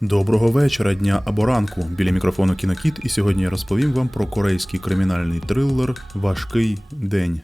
Доброго вечора, дня або ранку. Біля мікрофону Кінокіт, і сьогодні я розповім вам про корейський кримінальний трилер Важкий день.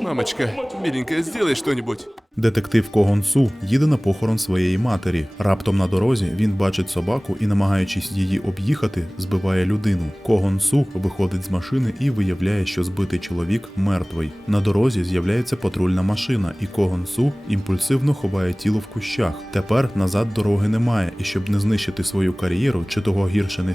Мамочка, миленькая, сделай что-нибудь. Детектив Когон Су їде на похорон своєї матері. Раптом на дорозі він бачить собаку і, намагаючись її об'їхати, збиває людину. Когон Су виходить з машини і виявляє, що збитий чоловік мертвий. На дорозі з'являється патрульна машина, і Когон Су імпульсивно ховає тіло в кущах. Тепер назад дороги немає, і щоб не знищити свою кар'єру чи того гірше не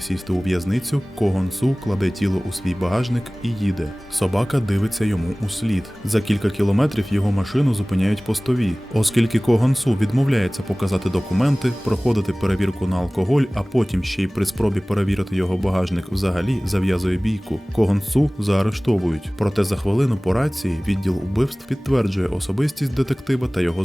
сісти у в'язницю, Когон Су кладе тіло у свій багажник і їде. Собака дивиться йому у слід. За кілька кілометрів його машину зупиняють постові. Оскільки Когон Су відмовляється показати документи, проходити перевірку на алкоголь, а потім ще й при спробі перевірити його багажник взагалі зав'язує бійку. Когон Су заарештовують. Проте за хвилину по рації відділ убивств підтверджує особистість детектива та його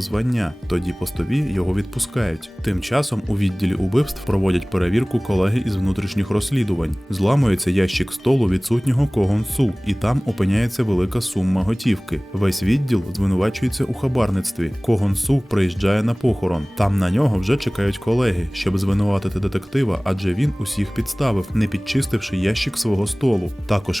звання. Тоді постові його відпускають. Тим часом у відділі убивств проводять перевірку колеги із внутрішніх розслідувань. Зламується ящик столу відсутнього Когонсу, і там опиняється велика сума готівки. Весь відділ звинувачується у хабарництві. Когон Су приїжджає на похорон. Там на нього вже чекають колеги, щоб звинуватити детектива, адже він усіх підставив, не підчистивши ящик свого столу. Також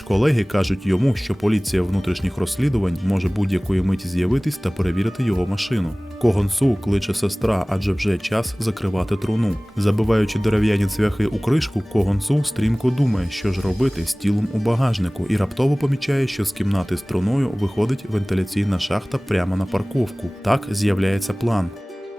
колеги кажуть йому, що поліція внутрішніх розслідувань може будь-якої миті з'явитись та перевірити його машину. Когон Су кличе сестра, адже вже час закривати труну. Забиваючи дерев'яні цвяхи у кришку, Когон Су стрімко думає, що ж робити з тілом у багажнику, і раптово помічає, що з кімнати з труною виходить вентиляційна шахта прямо на парковку. Так з'являється план.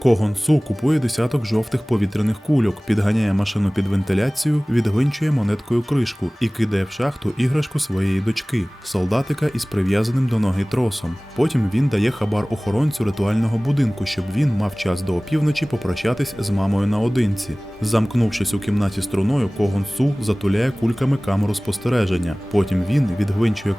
Когон Су купує десяток жовтих повітряних кульок, підганяє машину під вентиляцію, відгвинчує монеткою кришку і кидає в шахту іграшку своєї дочки, солдатика із прив'язаним до ноги тросом. Потім він дає хабар охоронцю ритуального будинку, щоб він мав час до опівночі попрощатись з мамою наодинці. Замкнувшись у кімнаті струною, Когон Су затуляє кульками камеру спостереження. Потім він відгвинчує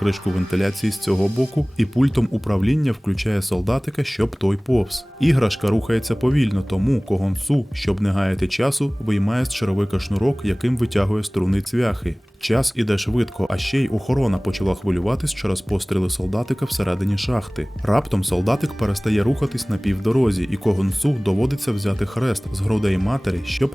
кришку вентиляції з цього боку і пультом управління включає солдатика, щоб той повз. Іграшка рухається повільно, тому Когон Су, щоб не гаяти часу, виймає з черевика шнурок, яким витягує струни цвяхи. Час іде швидко, а ще й охорона почала хвилюватись через постріли солдатика всередині шахти. Раптом солдатик перестає рухатись на півдорозі, і Когонсу доводиться взяти хрест з грудей матері, щоб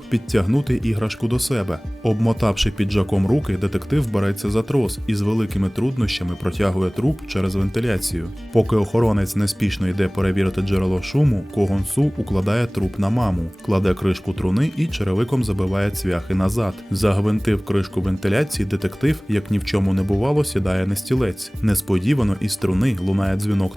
підтягнути іграшку до себе. Обмотавши піджаком руки, детектив береться за трос і з великими труднощами протягує труп через вентиляцію. Поки охоронець неспішно йде перевірити джерело шуму, Когонсу укладає труп на маму, кладе кришку труни і черевиком забиває цвяхи назад. Загвинтив кришку вентиляції, детектив, як ні в чому не бувало, сідає на стілець. Несподівано із струни лунає дзвінок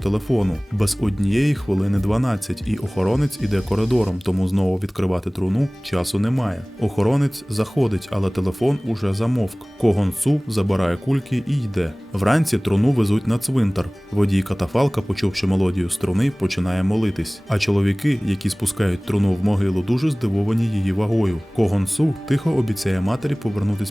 телефону. Без однієї хвилини 12, і охоронець іде коридором, тому знову відкривати труну часу немає. Охоронець заходить, але телефон уже замовк. Когон Су забирає кульки і йде. Вранці труну везуть на цвинтар. Водій катафалка, почувши мелодію струни, починає молитись. А чоловіки, які спускають труну в могилу, дуже здивовані її вагою. Когон Су тихо обіцяє матері повернутись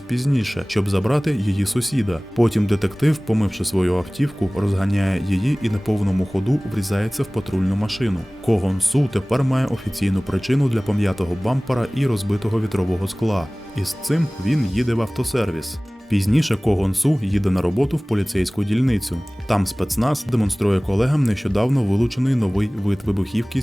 пізніше, щоб забрати її сусіда. Потім детектив, помивши свою автівку, розганяє її і на повному ходу врізається в патрульну машину. Когон Су тепер має офіційну причину для пом'ятого бампера і розбитого вітрового скла. І з цим він їде в автосервіс. Пізніше Когон Су їде на роботу в поліцейську дільницю. Там спецназ демонструє колегам нещодавно вилучений новий вид вибухівки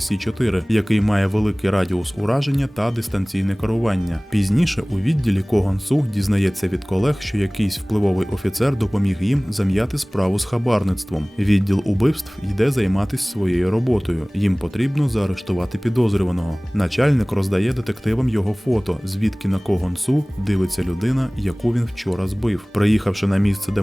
Сі-4, який має великий радіус ураження та дистанційне керування. Пізніше у відділі Когон Су дізнається від колег, що якийсь впливовий офіцер допоміг їм зам'яти справу з хабарництвом. Відділ убивств йде займатися своєю роботою. Їм потрібно заарештувати підозрюваного. Начальник роздає детективам його фото, звідки на Когон Су дивиться людина, яку він вчора збив. Приїхавши на місце, де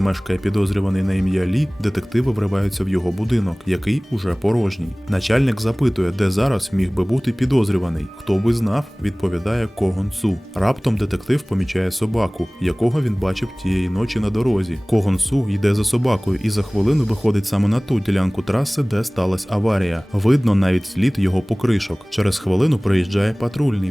мешкає підозрюваний на ім'я Лі, детективи вриваються в його будинок, який уже порожній. Начальник запитує, де зараз міг би бути підозрюваний. Хто би знав, відповідає Когон Су. Раптом детектив помічає собаку, якого він бачив тієї ночі на дорозі. Когон Су йде за собакою і за хвилину виходить саме на ту ділянку траси, де сталася аварія. Видно навіть слід його покришок. Через хвилину приїжджає патрульний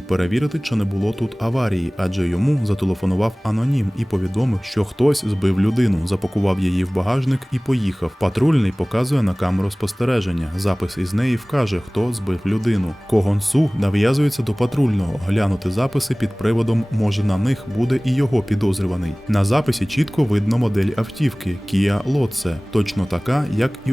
перевірити, чи не було тут аварії, адже йому зателефонував анонім і повідомив, повідомив, що хтось збив людину, запакував її в багажник і поїхав. Патрульний показує на камеру спостереження. Запис із неї вкаже, хто збив людину. Когон Су нав'язується до патрульного глянути записи під приводом, може на них буде і його підозрюваний. На записі чітко видно модель автівки Kia Lotse, точно така, як і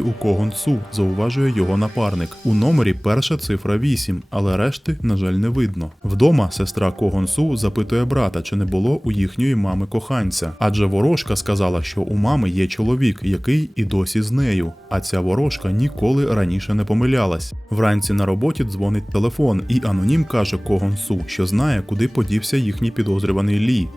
у Когон Су, зауважує його напарник. У номері перша цифра 8, але решти, на жаль, не видно. Вдома сестра Когон Су запитує брата, чи не було у їхньої мами коханця, адже ворожка сказала, що у мами є чоловік, який і досі з нею. А ця ворожка ніколи раніше не помилялась. Вранці на роботі дзвонить телефон, і анонім каже Когон Су, що знає, куди подівся їхній підозрюваний Лі.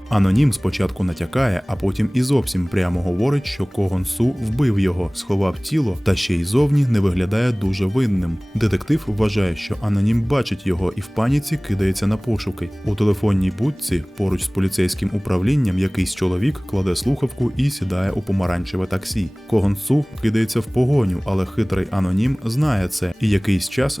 Анонім спочатку натякає, а потім і зовсім прямо говорить, що Когон Су вбив його, сховав тіло та ще й зовні не виглядає дуже винним. Детектив вважає, що анонім бачить його і в паніці кидається на пошуки. У телефонній будці поруч з поліцейським управлінням якийсь чоловік кладе слухавку і сідає у помаранчеве таксі. Когонцу кидається в погоню, але хитрий анонім знає це і якийсь час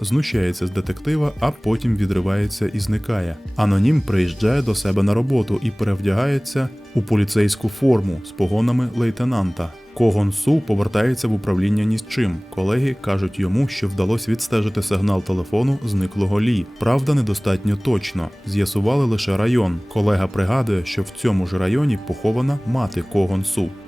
знущається з детектива, а потім відривається і зникає. Анонім приїжджає до себе на роботу і перевдягається у поліцейську форму з погонами лейтенанта. Когон Су повертається в управління ні з чим. Колеги кажуть йому, що вдалося відстежити сигнал телефону зниклого Лі. Правда, недостатньо точно. З'ясували лише район. Колега пригадує, що в цьому ж районі похована мати Когон Су.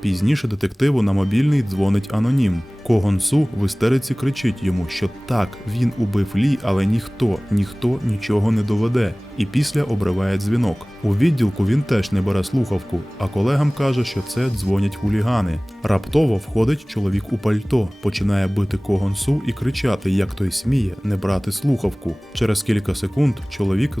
Пізніше детективу на мобільний дзвонить анонім. Когон Су в істериці кричить йому, що так, він убив Лі, але ніхто, ніхто нічого не доведе. І після обриває дзвінок. У відділку він теж не бере слухавку, а колегам каже, що це дзвонять хулігани. Раптово входить чоловік у пальто, починає бити Когон Су і кричати, як той сміє не брати слухавку. Через кілька секунд чоловік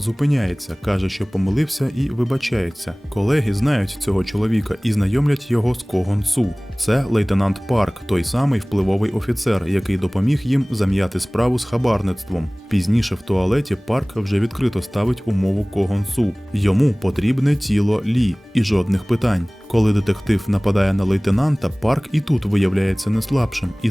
зупиняється, каже, що помилився і вибачається. Колеги знають цього чоловіка і знайомлять його з Когон Су. Це лейтенант Парк, той самий впливовий офіцер, який допоміг їм зам'яти справу з хабарництвом. Пізніше в туалеті Парк вже відкрито ставить умову Когон Су. Йому потрібне тіло Лі і жодних питань. Коли детектив нападає на лейтенанта, парк і тут виявляється не слабшим і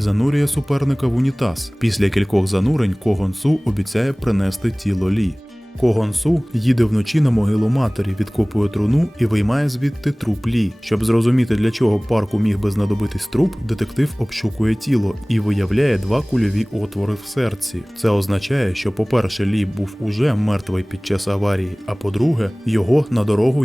занурює суперника в унітаз. Після кількох занурень Когон Су обіцяє принести тіло Лі. Когон Су їде вночі на могилу матері, відкопує труну і виймає звідти труп Лі. Щоб зрозуміти, для чого парку міг би знадобитись труп, детектив обшукує тіло і виявляє два кульові отвори в серці. Це означає, що, по-перше, Лі був уже мертвий під час аварії, а по-друге, його на дорогу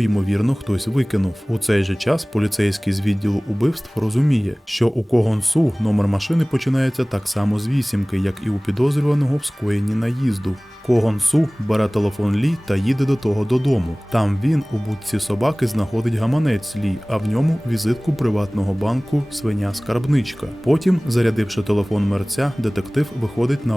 ймовірно хтось викинув. У цей же час поліцейський з відділу убивств розуміє, що у Когон Су номер машини починається так само з вісімки, як і у підозрюваного в скоєнні наїзду. Когон Су бере телефон Лі та їде до того додому. Там він у будці собаки знаходить гаманець Лі, а в ньому візитку приватного банку свиня скарбничка. Потім, зарядивши телефон мерця, детектив виходить на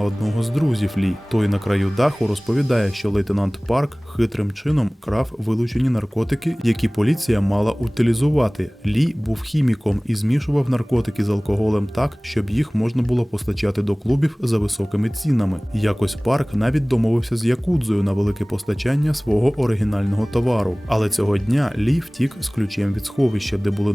одного з друзів Лі. Той на краю даху розповідає, що лейтенант Парк хитрим чином крав вилучені наркотики, які поліція мала утилізувати. Лі був хіміком і змішував наркотики з алкоголем так, щоб їх можна було постачати до клубів за високими цінами. Якось парк навіть домовився з Якудзою на велике постачання свого оригінального товару. Але цього дня Лі втік з ключем від сховища, де були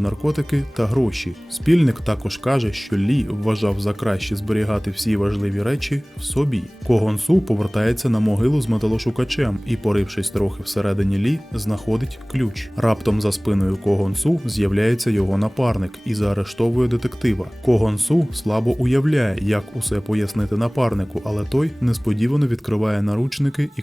наркотики та гроші. Спільник також каже, що Лі вважав за краще зберігати всі важливі речі в собі. Когон Су повертається на могилу з металошукачем і, порившись трохи всередині Лі, знаходить ключ. Раптом за спиною Когон Су з'являється його напарник і заарештовує детектива. Когон Су слабо уявляє, як усе пояснити напарнику, але той несподівано відкриває наручники і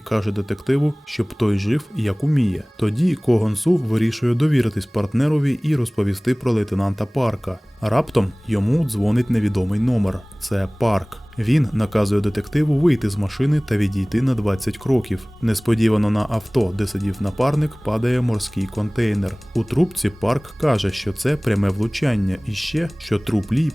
каже детективу, щоб той жив як уміє. Тоді Когон Су вирішує довіритись партнерові і розповісти про лейтенанта Парка. Раптом йому дзвонить невідомий номер. Це парк. Він наказує детективу вийти з машини та відійти на 20 кроків. Несподівано на авто, де сидів напарник, падає морський контейнер. У трубці парк каже, що це пряме влучання, і ще що труп Лі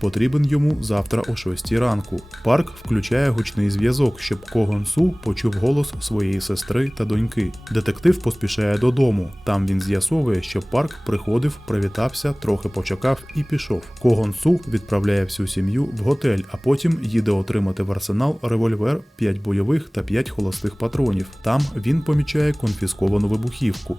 потрібен йому завтра о 6 ранку. Парк включає гучний зв'язок, щоб Когон Су почув голос своєї сестри та доньки. Детектив поспішає додому. Там він з'ясовує, що парк приходив, привітався, трохи почекав і пішов. Когон Су відправляє всю сім'ю в готель, а потім їде отримати в арсенал револьвер, 5 бойових та 5 холостих патронів. Там він помічає конфісковану вибухівку.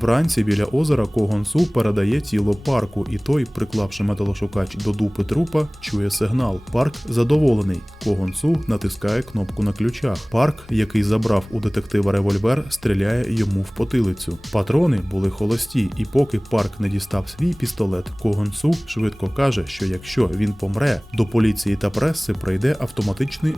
Вранці біля озера Когон Су передає тіло парку, і той, приклавши металошукач до дупи трупа, чує сигнал. Парк задоволений. Когон Су натискає кнопку на ключах. Парк, який забрав у детектива револьвер, стріляє йому в потилицю. Патрони були холості, і поки парк не дістав свій пістолет, Когон Су швидко каже, що якщо він помре, до поліції та преси прийде автоматичний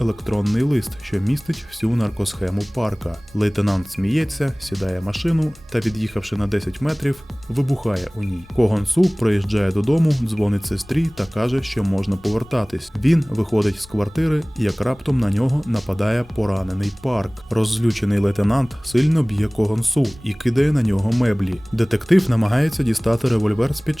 електронний лист, що містить всю наркосхему парка. Лейтенант сміється, сідає машину та, від'їхавши на 10 метрів, вибухає у ній. Когон Су приїжджає додому, дзвонить сестрі та каже, що можна повертатись. Він виходить з квартири, як раптом на нього нападає поранений парк. Розлючений лейтенант сильно б'є Когон Су і кидає на нього меблі. Детектив намагається дістати револьвер з-під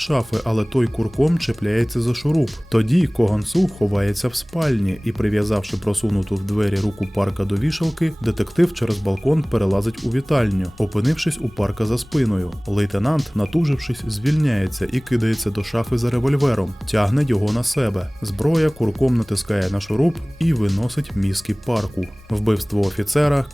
шафи, але той курком чіпляється за шуруп. Тоді Когон Су ховається в спальні і, прив'язавши просунуту в двері руку парка до вішалки, детектив через балкон перелазить у вітальню, опинившись у парка за спиною. Лейтенант, натужившись, звільняється і кидається до шафи за револьвером, тягне його на себе. Зброя курком натискає на шуруп і виносить мізки парку. Вбивство офіцера,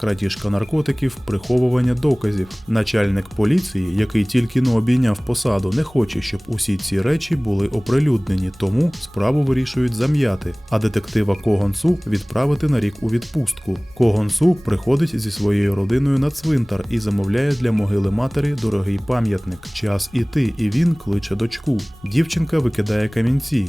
крадіжка наркотиків, приховування доказів. Начальник поліції, який тільки но обійняв посаду, не хоче, щоб усі ці речі були оприлюднені, тому справу вирішують зам'яти, а детектива Когонсу відправити на рік у відпустку. Когонсу приходить зі своєю родиною на цвинтар і замовляє для могили матері дорогий пам'ятник. Час іти, і він кличе дочку. Дівчинка викидає камінці,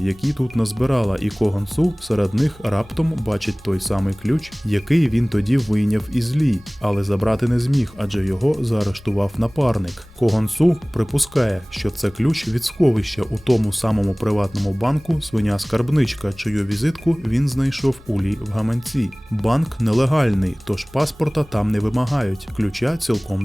які тут назбирала, і Когонсу серед них раптом бачить той самий ключ, який він тоді вийняв із лі, але забрати не зміг, адже його заарештував напарник. Когонсу припускає, що це ключ від сховища у тому самому приватному банку свиня скарбничка, чию візитку він знайшов у лі в гаманці. Банк нелегальний, тож паспорта там не вимагають. Ключа цілком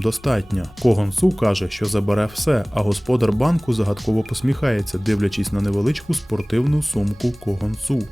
достатньо. Когонсу каже, що забере все, а господар банку загадково посміхається, дивлячись на невеличку спортивну сумку Когонсу.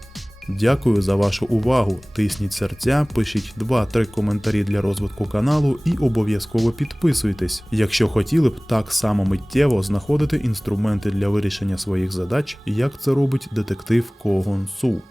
Дякую за вашу увагу. Тисніть серця, пишіть 2-3 коментарі для розвитку каналу і обов'язково підписуйтесь, якщо хотіли б так само миттєво знаходити інструменти для вирішення своїх задач, як це робить детектив Когон Су.